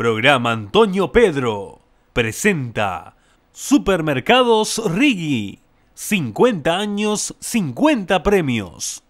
Programa Antonio Pedro. Presenta Supermercados Rigi. 50 años, 50 premios.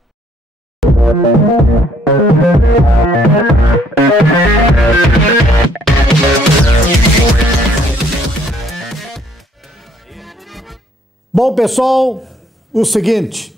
Bom, pessoal, o seguinte.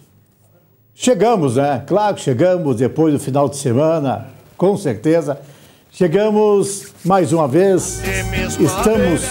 Chegamos, né? Claro que chegamos depois do final de semana, com certeza. Chegamos mais uma vez. Estamos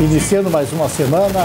iniciando mais uma semana.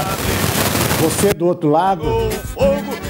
Você do outro lado,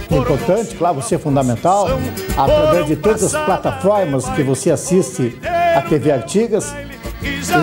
importante, claro, você é fundamental. Através de todas as plataformas que você assiste a TV Artigas,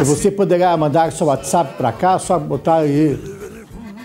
você poderá mandar seu WhatsApp para cá, só botar aí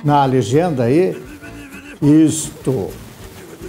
na legenda aí. Isto.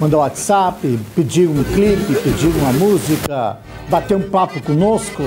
Mandar WhatsApp, pedir um clipe, pedir uma música, bater um papo conosco.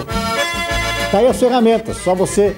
Tá aí as ferramentas, só você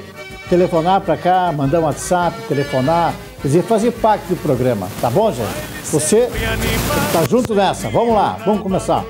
telefonar para cá, mandar um WhatsApp, telefonar, quer dizer, fazer parte do programa, tá bom, gente? Você tá junto nessa, vamos lá, vamos começar.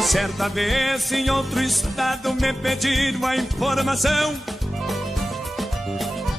Certa vez em outro estado me pediram a informação.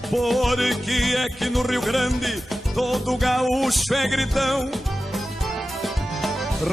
Por que é que no Rio Grande todo gaúcho é gritão?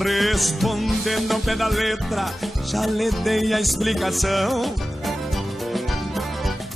Respondendo ao pé da letra, já lhe dei a explicação.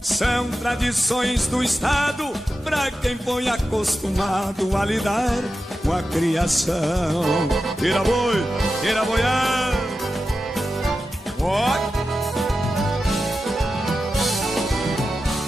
São tradições do Estado pra quem foi acostumado a lidar com a criação. Tira boi, tira boiar. Ó,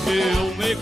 Eu me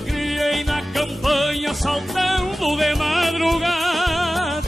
campanha saltando de madrugada,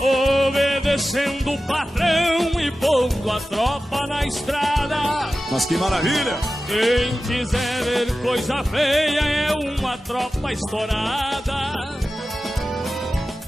obedecendo o patrão e pondo a tropa na estrada. Mas que maravilha! Quem quiser ver coisa feia é uma tropa estourada.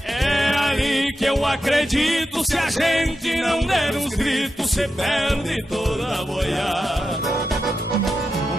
É ali que eu acredito, se a gente não der uns gritos, se perde toda a boiada.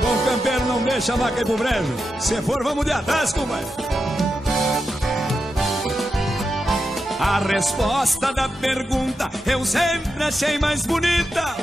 Bom campeiro não deixa a vaca ir pro brejo. Se for, vamos de atrás, compadre. A resposta da pergunta eu sempre achei mais bonita.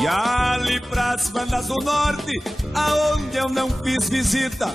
E ali pras bandas do norte, aonde eu não fiz visita,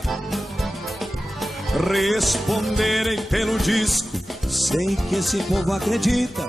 responderem pelo disco, sei que esse povo acredita.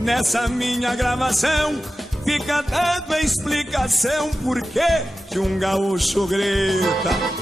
Nessa minha gravação fica dando explicação por que um gaúcho grita.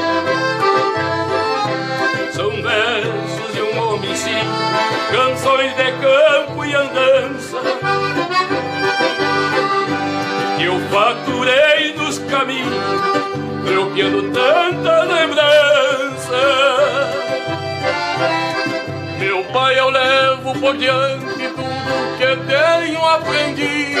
Eu levo por diante tudo que tenho aprendido.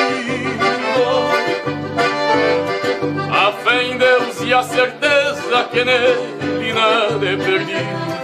A fé em Deus e a certeza que nele nada é perdido.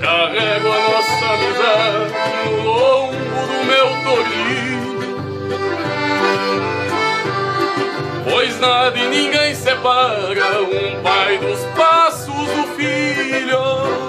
Carrego a nossa amizade no lombo do meu torino. Pois nada e ninguém separa um pai dos passos do filho.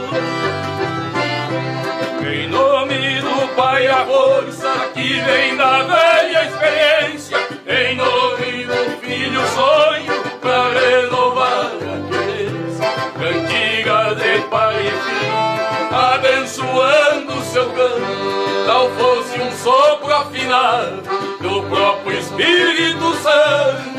A força que vem da velha experiência. Em nome do filho sonho pra renovar a querência. Cantiga de pai e filho, abençoando seu canto. Tal fosse um sopro afinado do próprio Espírito Santo.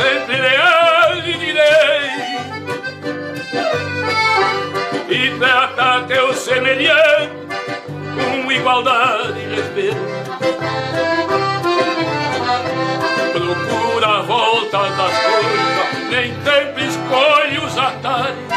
Sempre leal e direito e trata teu semelhante com igualdade e respeito. Procura a volta das coisas, nem sempre escolhe os atalhos.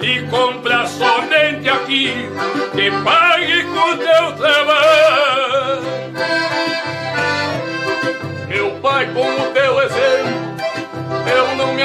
E compra somente aquilo que pague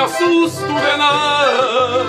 assusto de nada.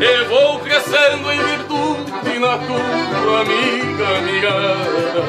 E vou crescendo em virtude na tua amiga mirada.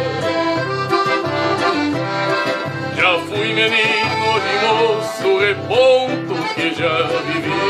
Já fui menino de moço e ponto que já vivi.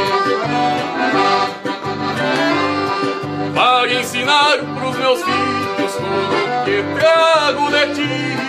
Para ensinar pros meus filhos tudo que trago de ti.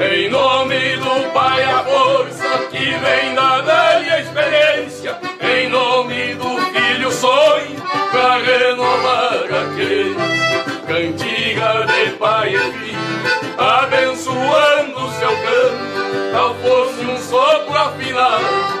Em nome do Pai, a força que vem da velha experiência. Em nome do Filho, sonho para renovar a crença. Cantiga de Pai e Filho, abençoando seu canto. Tal fosse um sopro afinado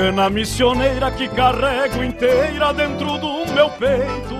Gana missioneira que carrego inteira dentro do meu peito.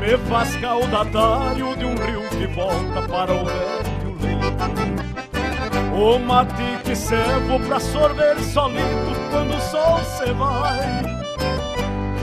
Me faz caudatário de um rio que volta para o velho leito O mate que servo pra sorver solito quando o sol se vai.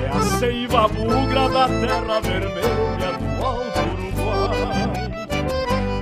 É a seiva bugra da terra vermelha do alto Uruguai.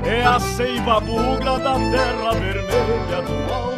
É a seiva bugra da terra vermelha do alto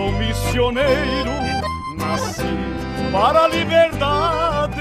sou missioneiro, nasci para a liberdade,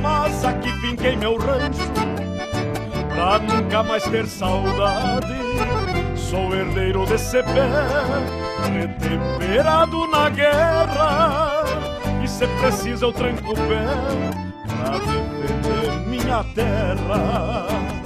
mas aqui finquei meu rancho pra nunca mais ter saudade. Sou herdeiro desse pé, retemperado na guerra, e se precisa eu tranco o pé pra defender minha terra.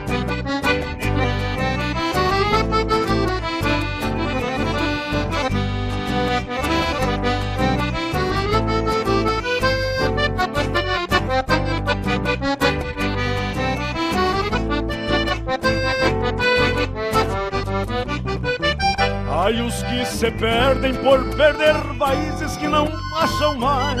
Ai, os que se perdem por perder países que não acham mais.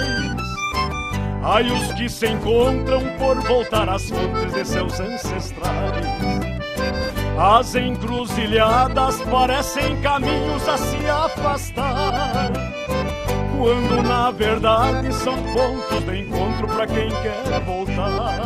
Ai, os que se encontram por voltar às fontes de seus ancestrais. As encruzilhadas parecem caminhos a se afastar. Quando na verdade são pontos de encontro para quem quer voltar.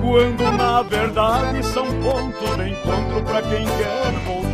Quando na verdade são pontos de encontro para quem quer voltar.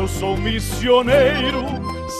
Eu sou missioneiro,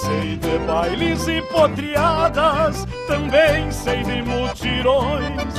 sei de bailes e potriadas, também sei de mutirões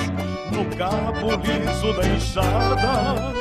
no cabo liso da enxada.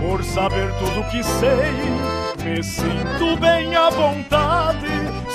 Por saber tudo que sei, me sinto bem à vontade,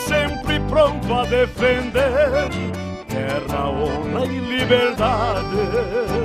sempre pronto a defender terra, honra e liberdade.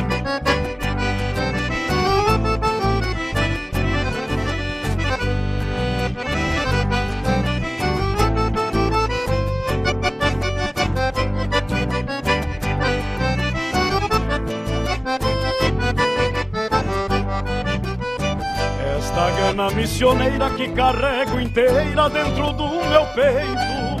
Pena missioneira que carrego inteira dentro do meu peito.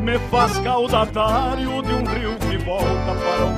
Me faz caudatário de um rio que volta para o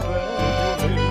velho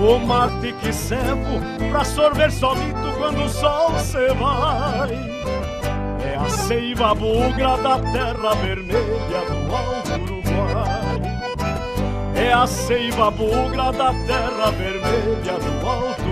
O mate que servo pra sorver solito quando o sol se vai. É a seiva bugra da terra vermelha do alto Uruguai. É a seiva bugra da terra vermelha do alto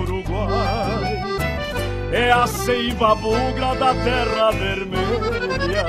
É a seiva bugra da terra vermelha.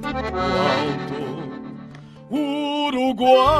Do alto Uruguai.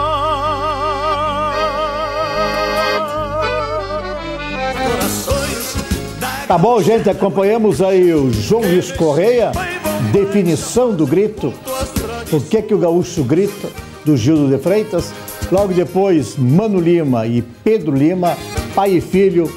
Tá bom, gente, acompanhamos aí o João Luiz Correia, definição do grito, o que que o gaúcho grita, do Gildo de Freitas. Logo depois, Mano Lima e Pedro Lima, pai e filho,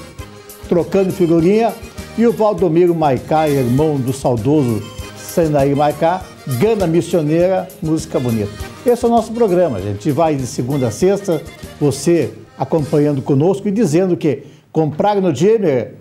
trocando figurinha. E o Valdomiro Maicá, irmão do saudoso Sanaí Maicá, Gana Missioneira, música bonita. Esse é o nosso programa, a gente vai de segunda a sexta, você acompanhando conosco e dizendo que comprar no Dimmer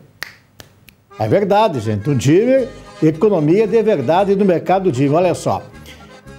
é verdade, gente. O Dimmer, economia de verdade no mercado Dimmer. Olha só,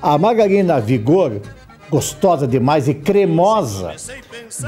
a margarina Vigor, gostosa demais e cremosa,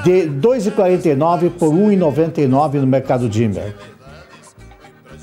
de R$ 2,49 por R$ 1,99 no mercado Dimmer.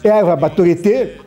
Erva Baturité,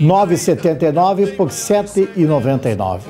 9,79 por 7,99.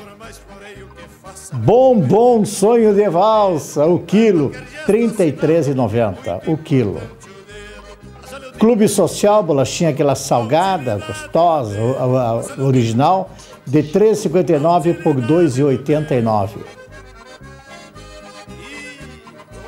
Bombom Sonho de Valsa, o quilo, R$ 33,90 o quilo. Clube Social, bolachinha aquela salgada, gostosa, original, de R$ 3,59 por R$ 2,89.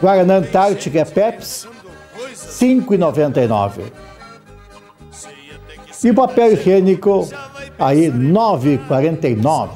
Guaraná Antártica Peps, R$ 5,99. E papel higiênico, aí, R$ 9,49.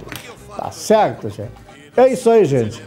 Tá certo, gente? É isso aí, gente.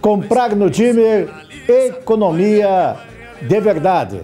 Comprar no Dimmer, economia de verdade.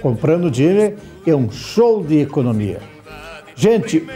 Comprando no Dimmer é um show de economia. Gente,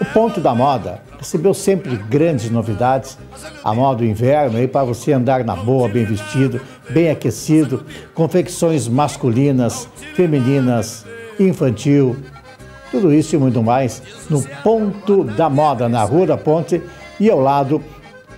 o ponto da moda recebeu sempre grandes novidades. A moda do inverno aí para você andar na boa, bem vestido, bem aquecido, confecções masculinas, femininas, infantil, tudo isso e muito mais no Ponto da Moda, na Rua da Ponte e ao lado,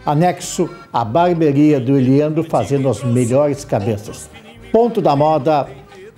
anexo à barbearia do Eliandro, fazendo as melhores cabeças. Ponto da Moda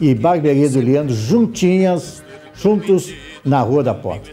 e Barbearia do Eliandro, juntinhas, juntos na Rua da Ponte.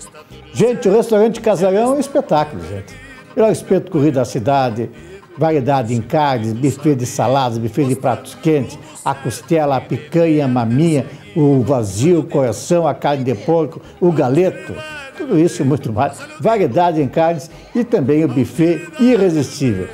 Gente, o restaurante Casarão é um espetáculo, gente. Melhor espeto corrido da cidade, variedade em carnes, buffet de saladas, buffet de pratos quentes, a costela, a picanha, a maminha, o vazio, o coração, a carne de porco, o galeto, tudo isso e muito mais. Variedade em carnes e também o buffet irresistível.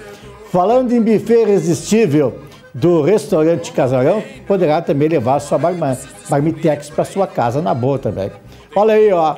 Falando em buffet irresistível do restaurante Casarão, poderá também levar sua marmitex para sua casa na boa também. Olha aí, ó.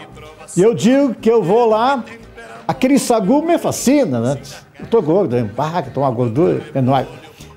Eu digo que eu vou lá, aquele sagu me fascina, né? Eu tô gordo? Ah, tô uma gordura enorme.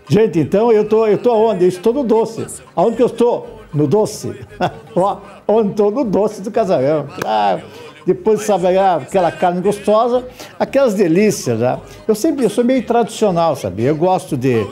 Gente, então eu tô, eu tô onde? Eu estou no doce. Aonde que eu estou? No doce. Ó, onde estou? No doce do casarão. Ah, depois de saborear aquela carne gostosa, aquelas delícias, né? Eu sempre eu sou meio tradicional, sabe? Eu gosto de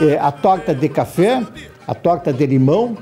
eh, a torta de café, a torta de limão,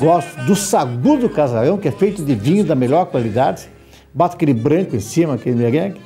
gosto do sagu do casarão, que é feito de vinho da melhor qualidade, bato aquele branco em cima, aquele merengue,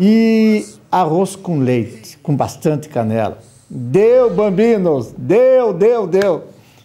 e arroz com leite, com bastante canela. Deu, bambinos! Deu, deu, deu!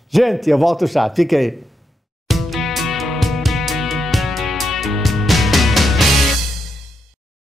Gente, eu volto já, fica aí.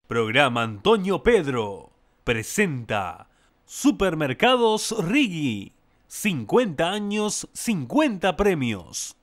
Programa Antonio Pedro presenta Supermercados Rigi. 50 años, 50 premios.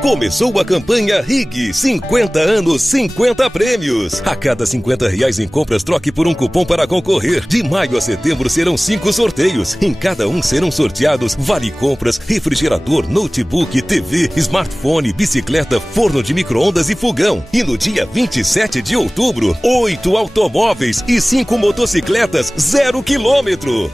Começou a campanha RIG 50 anos, 50 prêmios. A cada 50 reais em compras, troque por um cupom para concorrer. De maio a setembro serão cinco sorteios. Em cada um serão sorteados vale compras, refrigerador, notebook, TV, smartphone, bicicleta, forno de micro-ondas e fogão. E no dia 27 de outubro, oito automóveis e cinco motocicletas zero quilômetro.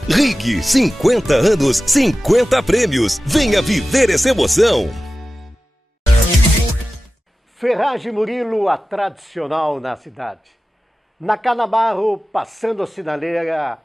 RIG 50 anos, 50 prêmios. Venha viver essa emoção. Ferragem Murilo, a tradicional na cidade. Na Canabarro, passando a sinaleira,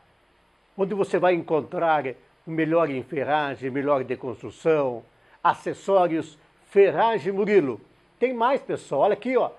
onde você vai encontrar o melhor em ferragem, melhor de construção, acessórios, Ferragem Murilo. tem mais, pessoal. Olha aqui, ó.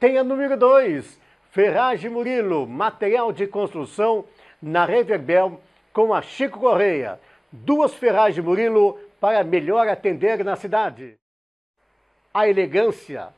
Tem a número 2, Ferragem Murilo, material de construção na Reverbel com a Chico Correia. Duas Ferragem Murilo para melhor atender na cidade. A elegância,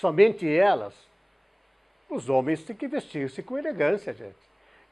somente elas. Os homens têm que vestir-se com elegância, gente.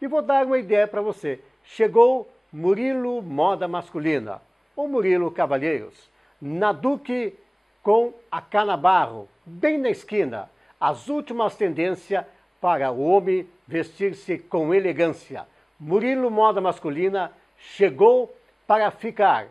E vou dar uma ideia para você. Chegou Murilo Moda Masculina, ou Murilo Cavalheiros, na Duque com a Canabarro, bem na esquina. As últimas tendências para o homem vestir-se com elegância. Murilo Moda Masculina chegou para ficar.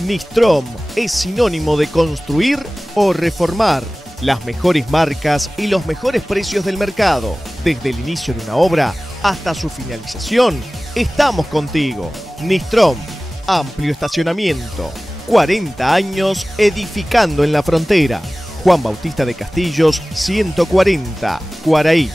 Nistrom es sinónimo de construir o reformar. Las mejores marcas y los mejores precios del mercado. Desde el inicio de una obra hasta su finalización, estamos contigo. Nistrom, amplio estacionamiento. 40 años edificando en la frontera. Juan Bautista de Castillos, 140, Cuaraí.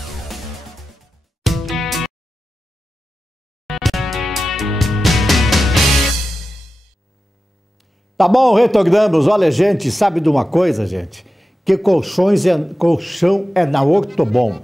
Tá bom, retornamos. Olha, gente, sabe de uma coisa, gente? Que colchões é, colchão é na Ortobon.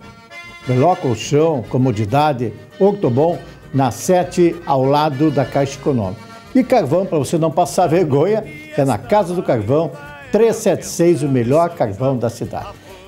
Melhor colchão, comodidade, Ortobon, na 7, ao lado da Caixa Econômica. E carvão, para você não passar vergonha, é na Casa do Carvão, 376, o melhor carvão da cidade.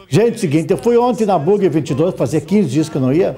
Gente, seguinte, eu fui ontem na Burger 22, fazia 15 dias que eu não ia,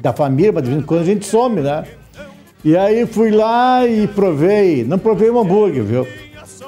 da família, mas de vez em quando a gente some, né? E aí fui lá e provei, não provei um hambúrguer, viu?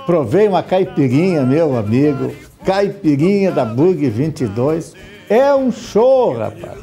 Provei uma caipirinha, meu amigo, caipirinha da Burger 22. É um show, rapaz.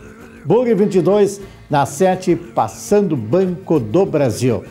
Burger 22, na 7, passando Banco do Brasil.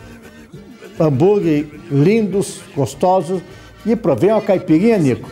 Hambúrguer lindos, gostosos. E provei uma caipirinha, Nico,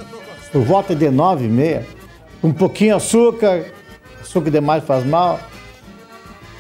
por volta de 9 e meia. Um pouquinho de açúcar, açúcar demais faz mal.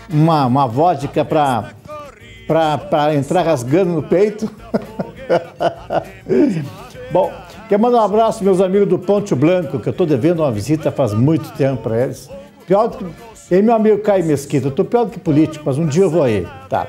Uma, uma vodka para entrar rasgando no peito. Bom, quero mandar um abraço meus amigos do Ponte Blanco, que eu estou devendo uma visita faz muito tempo para eles. Pior do que. E meu amigo Caio Mesquita, eu estou pior do que político, mas um dia eu vou aí, tá?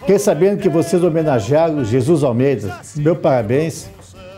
Fiquei sabendo que vocês homenagearam Jesus Almeida. Meu parabéns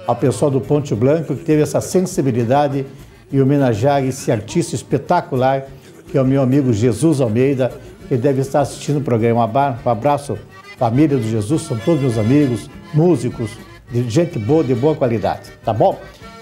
ao pessoal do Ponte Blanco que teve essa sensibilidade e homenagear esse artista espetacular que é o meu amigo Jesus Almeida, que deve estar assistindo o programa. Um abraço, família do Jesus, são todos meus amigos, músicos, de gente boa, de boa qualidade, tá bom?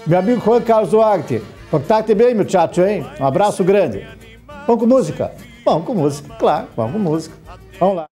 Meu amigo Juan Carlos Duarte, portate bem, muchacho, hein? Um abraço grande. Vamos com música? Vamos com música, claro, vamos com música. Vamos lá.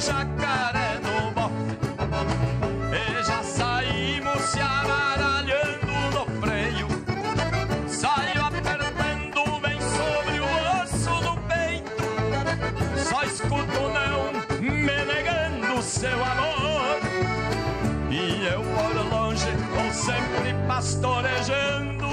Jacaré no bofe E já saímos se amaralhando no freio. Saio apertando bem sobre o osso do peito. Só escuto não me negando seu amor. E eu por longe vou sempre pastorejando.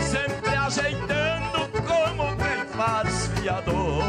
Sempre ajeitando como quem faz fiador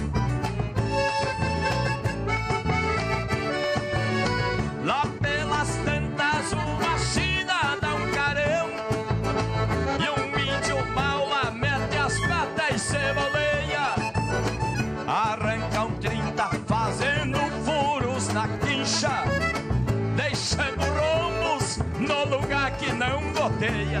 teia,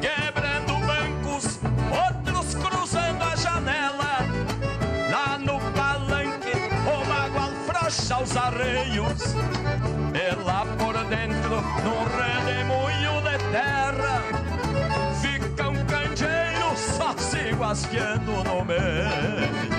quebrando bancos, outros cruzando a janela. Lá no palanque, o bagual frouxa os arreios, e lá por dentro, num redemoinho de terra, fica um candeeiro só se guasqueando no meio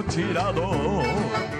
flecos do tirador. Dentro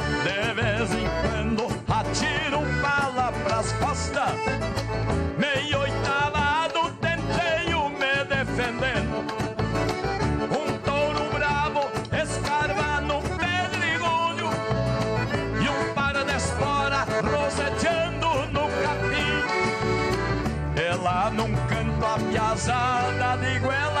a piazada de goela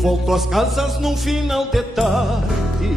volto às casas num final de tarde,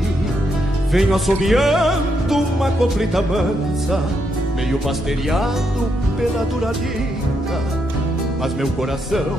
venho assobiando uma coplita mansa, meio pastereado pela dura lida. Mas meu coração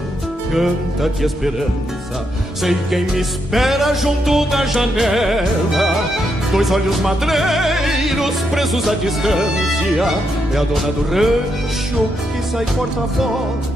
canta de esperança, sei quem me espera junto da janela. Dois olhos madreiros presos à distância, é a dona do rancho que sai porta fora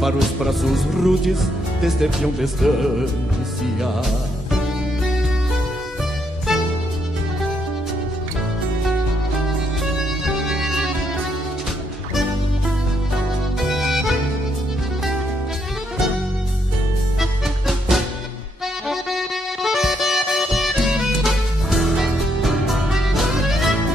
para os braços rudes deste peão de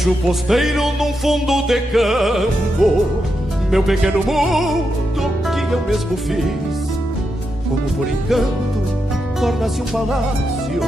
rancho posteiro num fundo de campo. Meu pequeno mundo que eu mesmo fiz. Como por encanto torna-se um palácio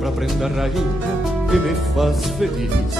Pra prenda rainha que me faz feliz.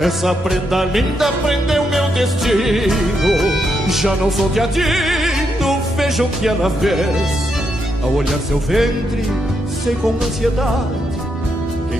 Essa prenda linda prendeu meu destino. Já não sou teatino, vejam o que ela fez. Ao olhar seu ventre, sei com ansiedade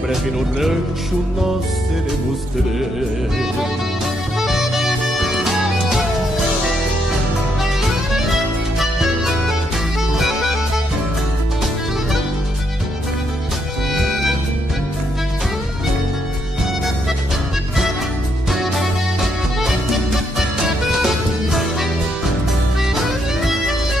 breve no rancho nós seremos três.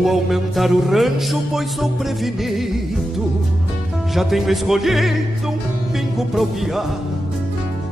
Vou aumentar o rancho, pois sou prevenido. Já tenho escolhido um pingo pra piar.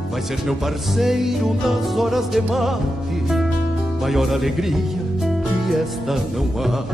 Vai ser meu parceiro nas horas de mate. Maior alegria esta não há.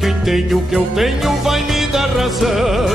Quem tem o que eu tenho vai me dar razão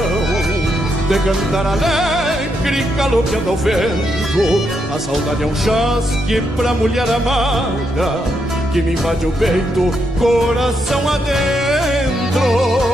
de cantar alegre, galopeando ao vento. A saudade é um chasque pra mulher amada que me invade o peito, coração adentro.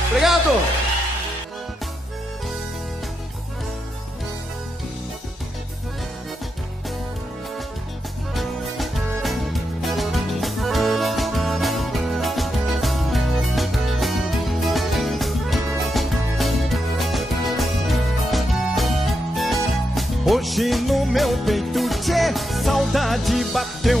Bateu.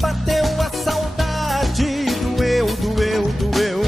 Bateu a saudade, doeu, doeu, doeu.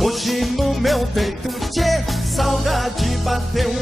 Hoje no meu peito, tchê, saudade bateu.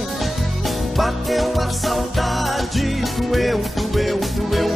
Bateu a saudade, doeu, doeu, doeu.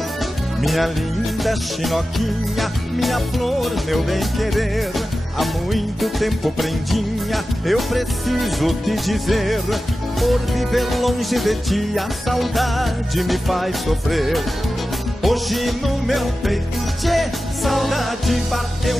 Minha linda chinoquinha, minha flor, meu bem-querer. Há muito tempo prendinha, eu preciso te dizer. Por viver longe de ti, a saudade me faz sofrer. Hoje no meu peito, tchê, saudade bateu.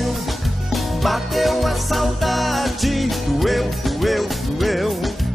Bateu a saudade, doeu, doeu, doeu.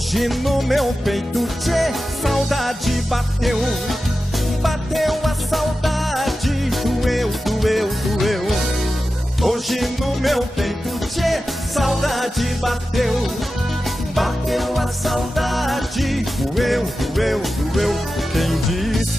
Hoje no meu peito, tchê, saudade bateu. Bateu a saudade, doeu, doeu, doeu. Hoje no meu peito, tchê, saudade bateu. Bateu a saudade, doeu, doeu, doeu.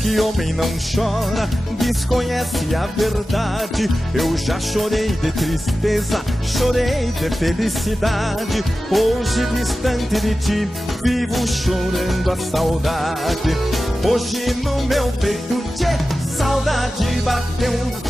Que homem não chora, desconhece a verdade. Eu já chorei de tristeza, chorei de felicidade. Hoje, distante de ti, vivo chorando a saudade. Hoje no meu peito, tchê, saudade bateu.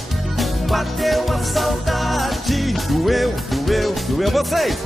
Bateu a saudade, doeu, doeu, doeu. Vocês,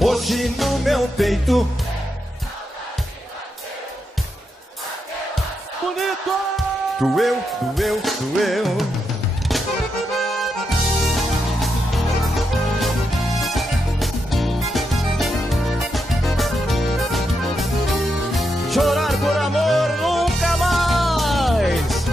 hoje no meu peito. Doeu, doeu, doeu. Chorar por amor nunca mais.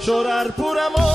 Chorar por amor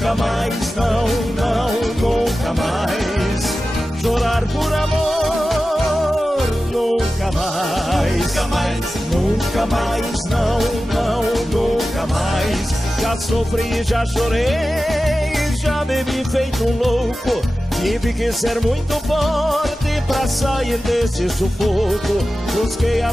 Nunca mais, não, não, nunca mais. Chorar por amor nunca mais. Nunca mais. Nunca mais, não, não, nunca mais. Já sofri, já chorei, já bebi feito um louco. Tive que ser muito forte pra sair desse sufoco. Busquei a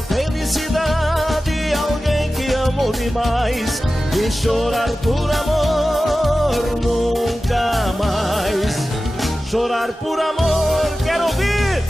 felicidade, alguém que amo demais. E chorar por amor nunca mais. Chorar por amor, quero ouvir.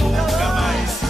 Nunca mais.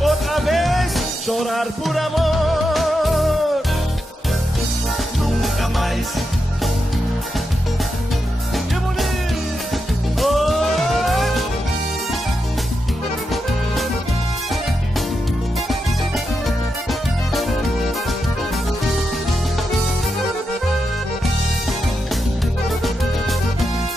Outra vez, chorar por amor.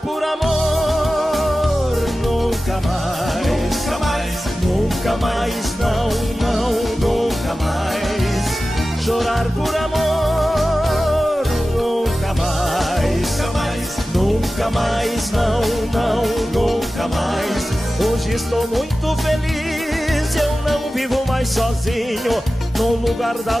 Por amor nunca mais. Nunca mais. Nunca mais, não, não, nunca mais. Chorar por amor nunca mais. Nunca mais. Nunca mais, não, não, nunca mais. Hoje estou muito feliz, eu não vivo mais sozinho. No lugar da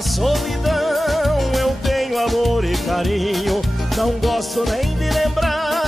solidão eu tenho amor e carinho. Não gosto nem de lembrar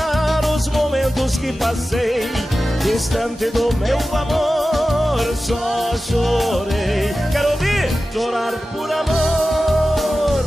momentos que passei distante do meu amor, só chorei. Quero ouvir chorar por amor.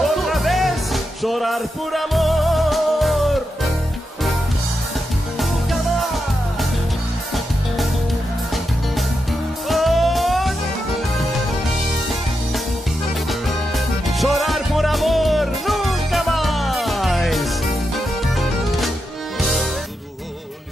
Outra vez, chorar por amor.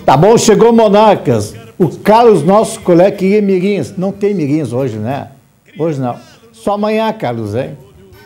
Tá bom, chegou Monarcas. O Carlos, nosso colega, queria mirins. Não tem mirins hoje, né? Hoje não. Só amanhã, Carlos, hein?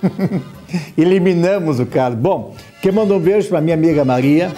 Eliminamos o Carlos. Bom, quem mandou um beijo para minha amiga Maria,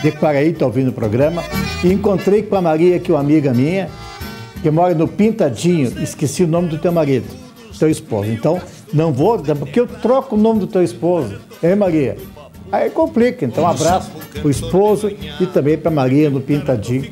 de Quaraí, está ouvindo o programa. E encontrei com a Maria, que é uma amiga minha, que mora no Pintadinho. Esqueci o nome do teu marido, teu esposo. Então, não vou, porque eu troco o nome do teu esposo. Hein, Maria? Aí complica. Então, um abraço para o esposo e também para Maria no Pintadinho.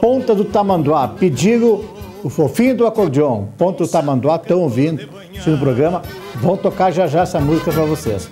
Ponta do Tamanduá. Pediram o fofinho do acordeon. Ponta do Tamanduá, estão ouvindo no programa. Vão tocar já já essa música para vocês.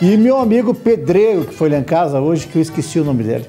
E meu amigo Pedreiro, que foi lá em casa hoje, que eu esqueci o nome dele.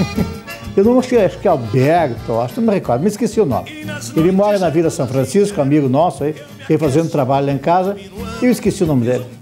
eu não sei, acho que é Alberto, acho, não me recordo, me esqueci o nome. Ele mora na Vila São Francisco, amigo nosso aí, veio fazendo trabalho lá em casa, e eu esqueci o nome dele.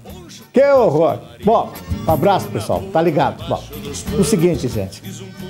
Que horror! Bom, um abraço, pessoal. Tá ligado? Bom, o seguinte, gente.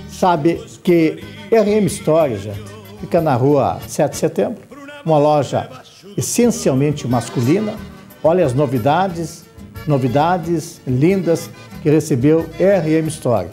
Sabe que RM Story, gente, fica na rua 7 de setembro, uma loja essencialmente masculina. Olha as novidades, novidades lindas que recebeu RM Story.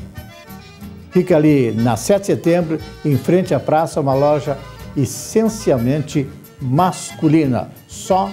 Fica ali na 7 de setembro, em frente à praça, uma loja essencialmente masculina, só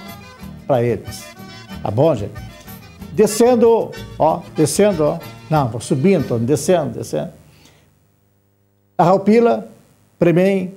para eles. Tá bom, gente? Descendo, ó, descendo, ó. Não, vou subindo, tô descendo, descendo. A Raupila, Premem,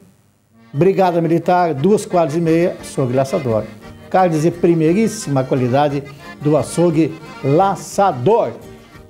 Brigada Militar, duas quadras e meia, açougue laçador. Carnes de primeiríssima qualidade do açougue laçador.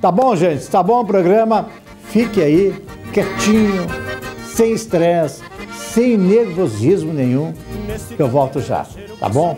Tá bom, gente? Tá bom o programa? Fique aí, quietinho, sem estresse, sem nervosismo nenhum, que eu volto já. Tá bom?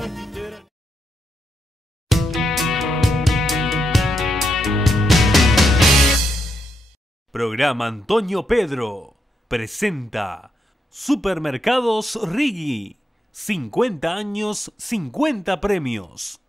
Programa Antonio Pedro presenta Supermercados Rigi. 50 años, 50 premios.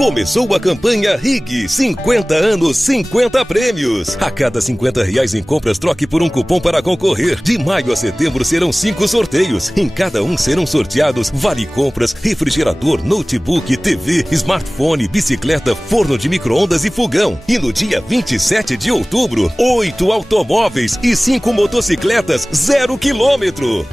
Começou a campanha RIG 50 anos, 50 prêmios. A cada 50 reais em compras, troque por um cupom para concorrer. De maio a setembro serão cinco sorteios. Em cada um serão sorteados vale compras, refrigerador, notebook, TV, smartphone, bicicleta, forno de micro-ondas e fogão. E no dia 27 de outubro, oito automóveis e cinco motocicletas zero quilômetro.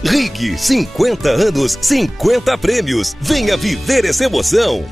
RIG 50 anos, 50 prêmios. Venha viver essa emoção.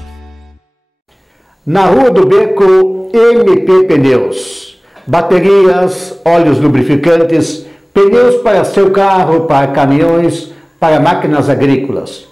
Na Rua do Beco, MP Pneus. Baterias, óleos lubrificantes, pneus para seu carro, para caminhões, para máquinas agrícolas.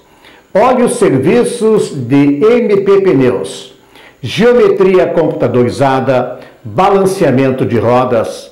Óleos serviços de MP Pneus. Geometria computadorizada, balanceamento de rodas,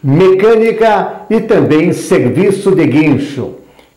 mecânica e também serviço de guincho.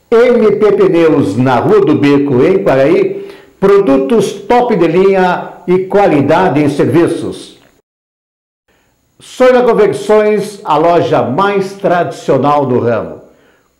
MP Pneus na Rua do Beco, em Quaraí, produtos top de linha e qualidade em serviços. Soira Convecções, a loja mais tradicional do ramo,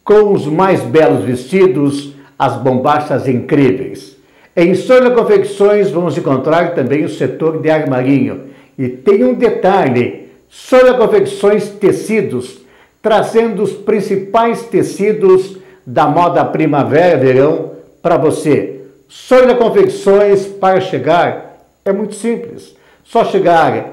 com os mais belos vestidos, as bombachas incríveis. Em Soira Confecções vamos encontrar também o setor de armarinho. E tem um detalhe, Soira Confecções Tecidos, trazendo os principais tecidos da moda primavera-verão para você. Soira Confecções para chegar é muito simples. Só chegar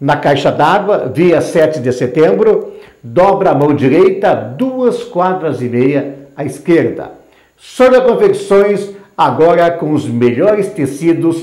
na caixa d'água, via 7 de setembro, dobra a mão direita, duas quadras e meia à esquerda. Soira Confecções, agora com os melhores tecidos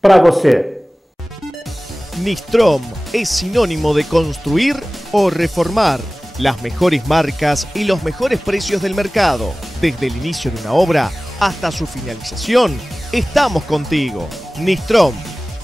para você. Nistrom es sinónimo de construir o reformar. Las mejores marcas y los mejores precios del mercado. Desde el inicio de una obra hasta su finalización, estamos contigo. Nistrom,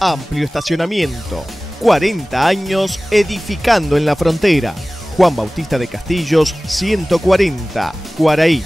amplio estacionamiento. 40 años edificando en la frontera. Juan Bautista de Castillos, 140, Cuaraí.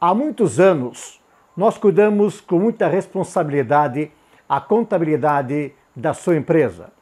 Há muitos anos, Nós cuidamos com muita responsabilidade a contabilidade da sua empresa,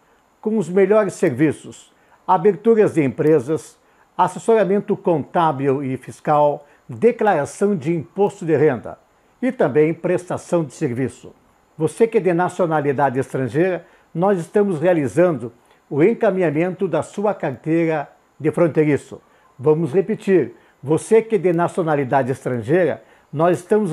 com os melhores serviços, aberturas de empresas, assessoramento contábil e fiscal, declaração de imposto de renda e também prestação de serviço. Você que é de nacionalidade estrangeira, nós estamos realizando o encaminhamento da sua carteira de fronteiriço. Vamos repetir. Você que é de nacionalidade estrangeira, nós estamos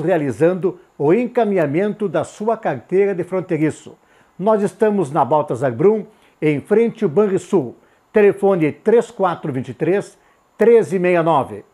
realizando o encaminhamento da sua carteira de fronteiriço. Nós estamos na Baltasar Brum, em frente ao Banrisul. Telefone 3423 1369.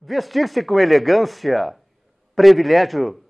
Vestir-se com elegância, privilégio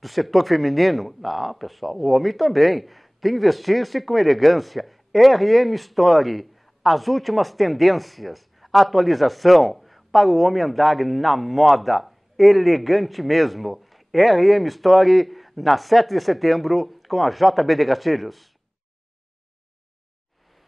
do setor feminino? Não, pessoal, o homem também. Tem que vestir-se com elegância. RM Story, as últimas tendências, atualização para o homem andar na moda, elegante mesmo. RM Story, na 7 de setembro, com a JB de Castilhos.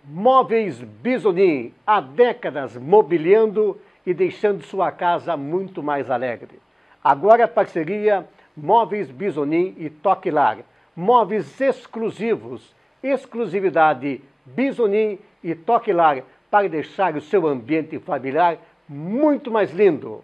Móveis Bisoni, há décadas mobiliando e deixando sua casa muito mais alegre. Agora a parceria Móveis Bisoni e Toque Lar. Móveis exclusivos, exclusividade Bisoni e Toque Lar para deixar o seu ambiente familiar muito mais lindo.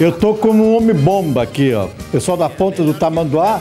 Eu tô como um homem bomba aqui, ó. Pessoal da ponta do Tamanduá,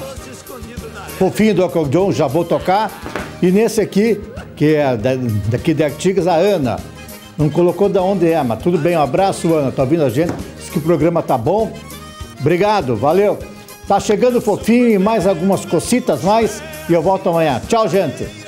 fofinho do acordeon, já vou tocar. E nesse aqui, que é daqui de Artigas, a Ana. Não colocou de onde é, mas tudo bem. Um abraço, Ana. Tá ouvindo a gente? Diz que o programa tá bom. Obrigado, valeu. Tá chegando fofinho e mais algumas cocitas mais. E eu volto amanhã. Tchau, gente.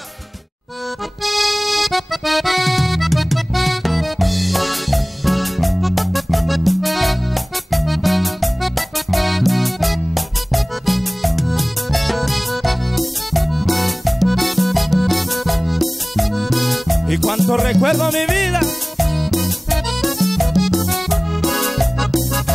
Cuánto recuerdo mi vida.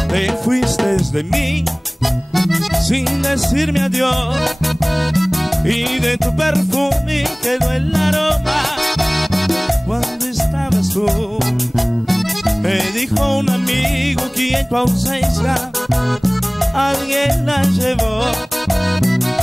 Te fuiste de mí sin decirme adiós. Y de tu perfume quedó el aroma. Cuando estabas tú. Me dijo un amigo que en tu ausencia alguien la llevó.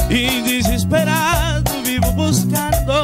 Y desesperado vivo buscando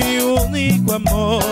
mi único amor.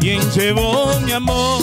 ¿Quién llevó mi amor?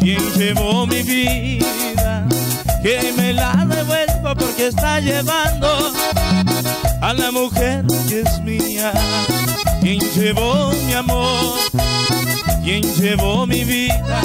¿Quién llevó mi vida? Que me la devuelva porque está llevando a la mujer que es mía. ¿Quién llevó mi amor? ¿Quién llevó mi vida?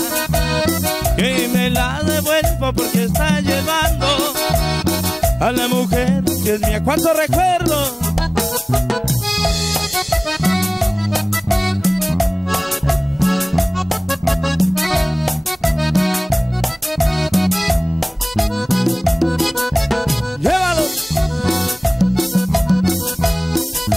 Que me la devuelva porque está llevando a la mujer que es mía. ¿Cuánto recuerdo?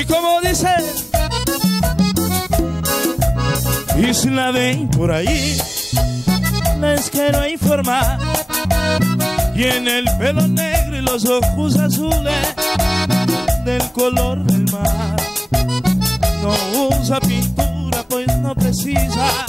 Y como dice, y si la ven por ahí, les quiero informar. En el pelo negro y los ojos azules del color del mar. No usa pintura pues no precisa,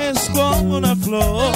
es como una flor.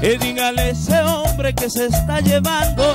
Y dígale a ese hombre que se está llevando,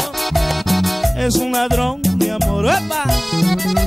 es un ladrón de amor. ¡Epa!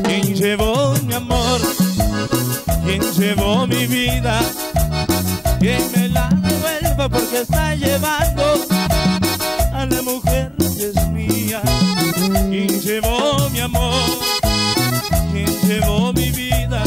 ¿Quién llevó mi amor? ¿Quién llevó mi vida? Que me la devuelva porque está llevando a la mujer que es mía. ¿Quién llevó mi amor? ¿Quién llevó mi vida?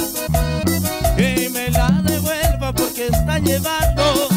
Que me la devuelva porque está llevando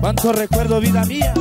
Cuánto recuerdo, vida mía.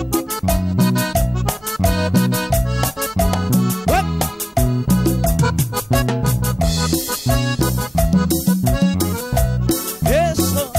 Eso.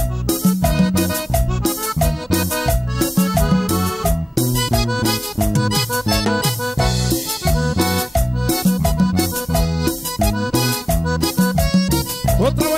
Otra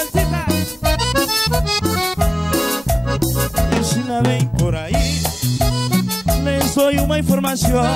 información.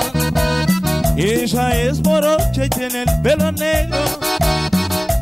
Ella es morocha y tiene el pelo negro,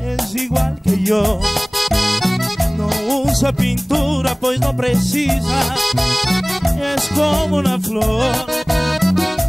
es igual que yo. No usa pintura pues no precisa, es como una flor.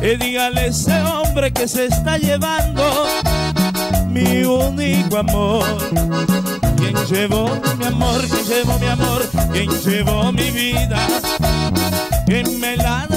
Y dígale a ese hombre que se está llevando mi único amor. Quien llevó mi amor, quien llevó mi amor, quien llevó mi vida. Que me la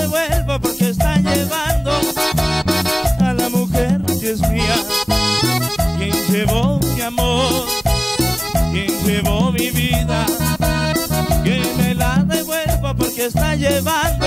llevando a la mujer que es mía. Quien llevó mi amor, quien llevó mi vida. Que me la devuelva porque está llevando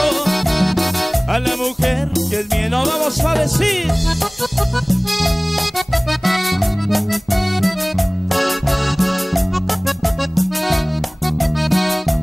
a la mujer que es mía. No vamos a decir.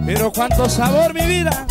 Pero cuánto sabor mi vida.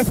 Às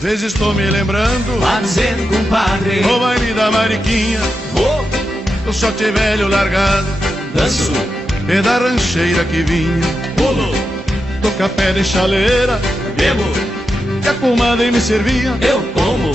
vezes estou me lembrando. Vá dizendo, compadre, O baile da Mariquinha. Vou, O shot velho largado. Danço, E da rancheira que vinha. Pulo, Do café de chaleira. Bebo, Que a comadre me servia eu como.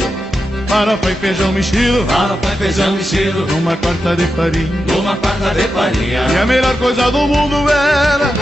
Farofa e feijão mexido Fala põe feijão mexido, Numa quarta de farinha numa quarta de E farinha. a melhor coisa do mundo era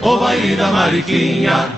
O baile da Mariquinha.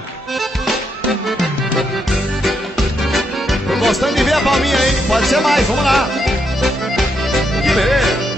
Tô gostando de ver a palminha aí. Pode ser mais, vamos lá. Que beleza.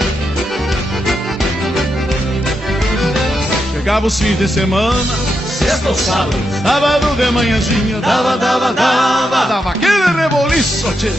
Chegava os fins de semana Sexta ou sábado, Sábado de manhãzinha dava, dava, dava. Dava aquele reboliço, tchê.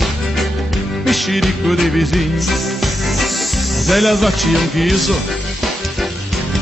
Mexerico de vizinho As velhas batiam guiso.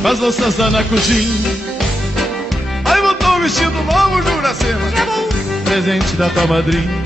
As louças lá na cozinha. Aí botou o vestido novo, Juracema Presente da tua madrinha.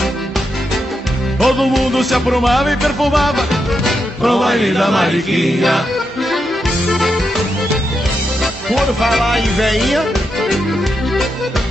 Todo mundo se aprumava e perfumava. Pro baile da Mariquinha. Por falar em veinha,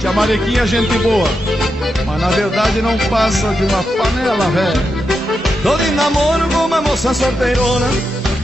Tia Mariquinha, gente boa Mas na verdade não passa de uma panela, velho tô de namoro com uma moça solteirona.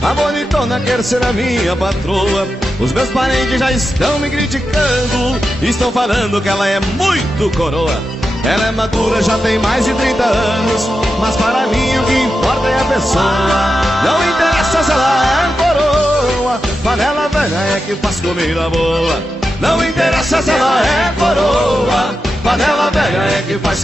A bonitona quer ser a minha patroa. Os meus parentes já estão me criticando. Estão falando que ela é muito coroa. Ela é madura, já tem mais de 30 anos. Mas para mim o que importa é a pessoa. Não interessa se ela é coroa. Panela velha é que faz comida boa. Não interessa se ela é coroa. Panela velha é que faz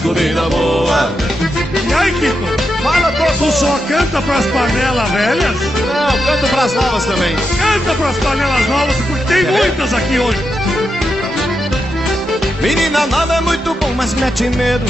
comida boa. E aí, Kiko? Fala, Tu Toco. só canta pras panelas velhas? Não, canto pras novas também. Canta pras panelas novas, porque tem muitas aqui hoje. Menina nova é muito bom, mas mete medo.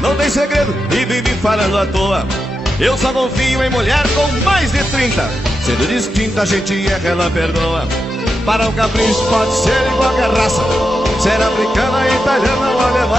Não tem segredo e vive falando à toa. Eu só confio em mulher com mais de 30. Sendo distinta, a gente erra, ela perdoa. Para o capricho pode ser em qualquer raça. Ser africana, italiana ou alemã.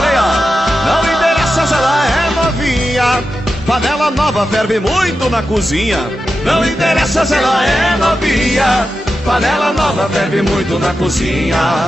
Não interessa se ela é novinha. Panela nova ferve muito na cozinha. Não interessa se ela é novinha. Panela nova ferve muito na cozinha.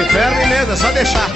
Inferno medo, é só deixar.